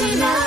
want you know